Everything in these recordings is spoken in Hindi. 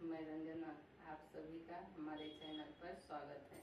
मैं रंजना आप सभी का हमारे चैनल पर स्वागत है।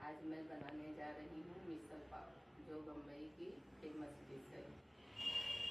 आज मैं बनाने जा रही हूँ मिसल पाव, जो बम्बई की फ़ेमस डिश है।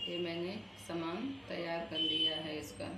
ये मैंने सामान तैयार कर लिया है इसका,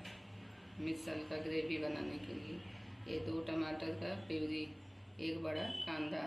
मिसल का ग्रेवी बनाने के लिए। ये दो टमाटर का प्यूरी, एक बड़ा कांदा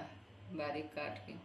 बारीक काट के,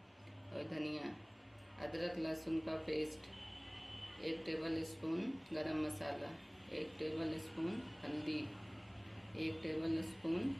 और धनिया, अदरक, लहसुन का पेस्ट एक टेबल स्पून गरम मसाला, एक टेबल स्पून हल्दी। एक टेबल स्पून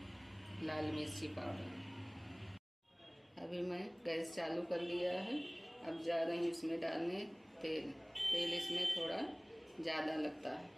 लाल मिर्ची पाउडर। अभी मैं गैस चालू कर लिया है। अब जा रही हूँ इसमें डालने तेल। तेल इसमें थोड़ा ज़्यादा लगता है।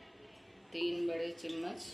तीन बड़े चम्मच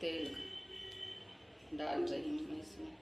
तेल डाल रही हूँ मैं इसमें।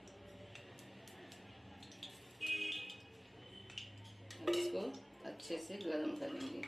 अब इसको अच्छे से गर्म करेंगे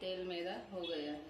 तेल मेरा हो गया है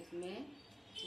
इसमें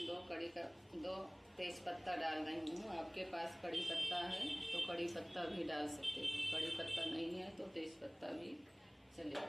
दो कड़ी का दो तेज पत्ता डाल रही हूँ। आपके पास कड़ी पत्ता है तो कड़ी पत्ता भी डाल सकते हो। कड़ी पत्ता नहीं है तो तेज पत्ता भी चलेगा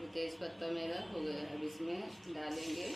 ये तेज पत्ता मेरा हो गया अब इसमें डालेंगे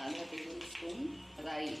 आधा टेबल स्पून राई।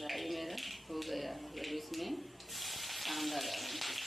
राई मेरा हो गया अब इसमें कांदा डालेंगे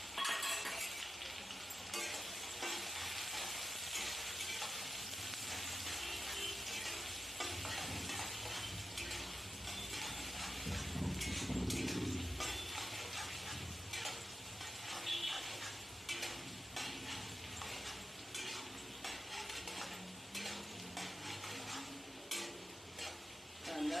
कांदा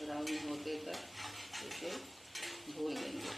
ब्राउन होते तक इसे भून लेंगे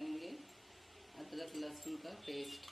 लेंगे अदरक लहसुन का पेस्ट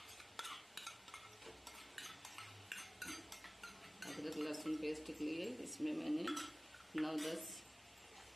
अदरक लहसुन पेस्ट के लिए। इसमें मैंने नौ दस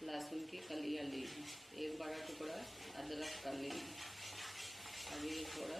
लहसुन की कलियाँ ली हैं। एक बड़ा टुकड़ा अदरक का ली है। अभी थोड़ा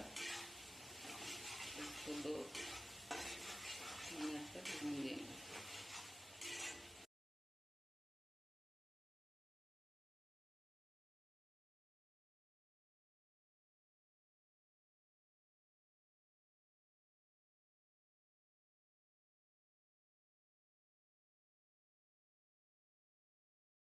इसको दो मिनट तक भून देंगे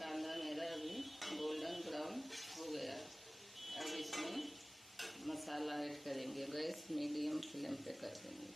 कांदा मेरा अभी गोल्डन ब्राउन हो गया है अब इसमें मसाला ऐड करेंगे गैस मीडियम फ्लेम पे कर देंगे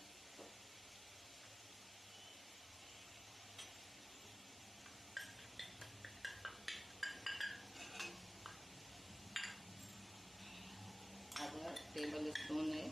आधा टेबल स्पून है,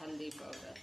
हल्दी पाउडर।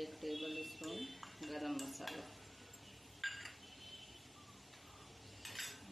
एक टेबल स्पून गरम मसाला।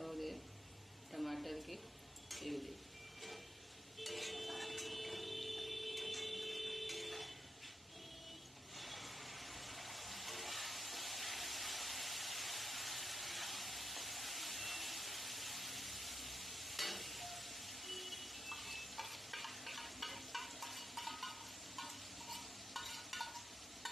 और एक टमाटर की प्यूरी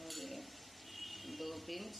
और ये दो पिंच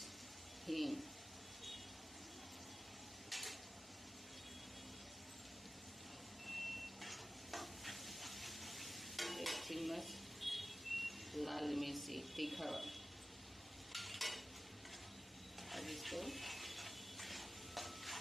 हींग एक चम्मच लाल मिर्ची तीखा अब इसको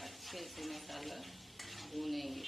अच्छे से मसाला भूनेंगे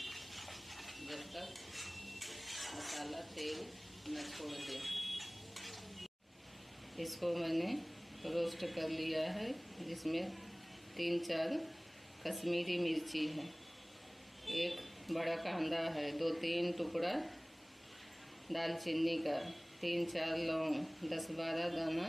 जब तक मसाला तेल न छोड़ दे। इसको मैंने रोस्ट कर लिया है, जिसमें तीन चार कश्मीरी मिर्ची है। एक बड़ा कांदा है, दो तीन टुकड़ा दालचीनी का। तीन, चार लौंग, दस, बारह दाना,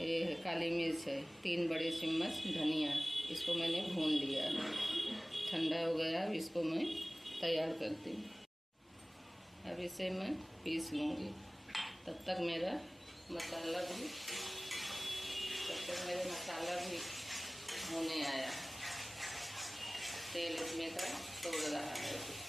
ये काली मिर्च है, तीन बड़े चम्मच धनिया, इसको मैंने भून लिया ठंडा हो गया, अब इसको मैं तैयार करती हूँ। अब इसे मैं पीस लूँगी। तब तक मेरा मसाला भी, तब तक मेरा मसाला भी होने आया। तेल इसमें का छोड़ रहा है।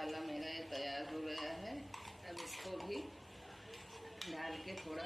मसाला मेरा ये तैयार हो गया है। अब इसको भी डाल के थोड़ा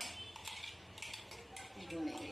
भूनेंगे।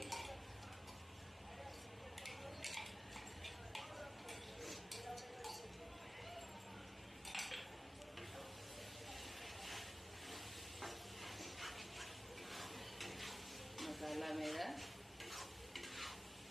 मसाला मेरा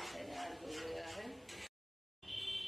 तैयार हो गया है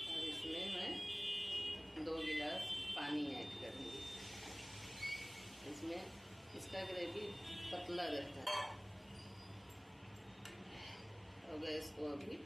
अब इसमें मैं दो गिलास पानी ऐड करूँगी इसमें इसका ग्रेवी पतला रहता है। और गैस को अभी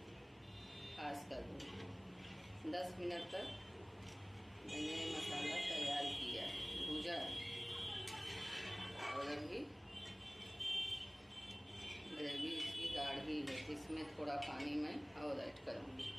खास कर दूँगी दस मिनट तक मैंने मसाला तैयार किया, भूजा। और अभी ग्रेवी इसकी गाढ़ी है इसमें थोड़ा पानी मैं और ऐड करूँगी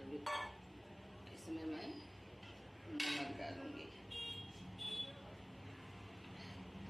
अभी इसमें मैं नमक डालूँगी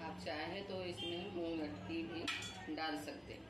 आप चाहें तो इसमें मूंग मटकी भी डाल सकते हैं।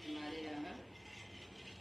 हमारे यहाँ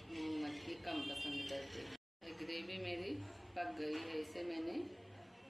मूंग मटकी कम पसंद करते हैं। ग्रेवी मेरी पक गई है, इसे मैंने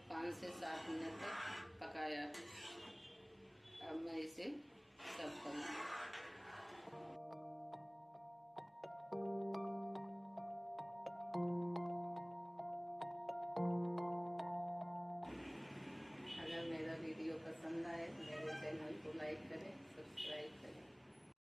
पाँच से सात मिनट तक पकाया। अब मैं इसे सब करूँगी।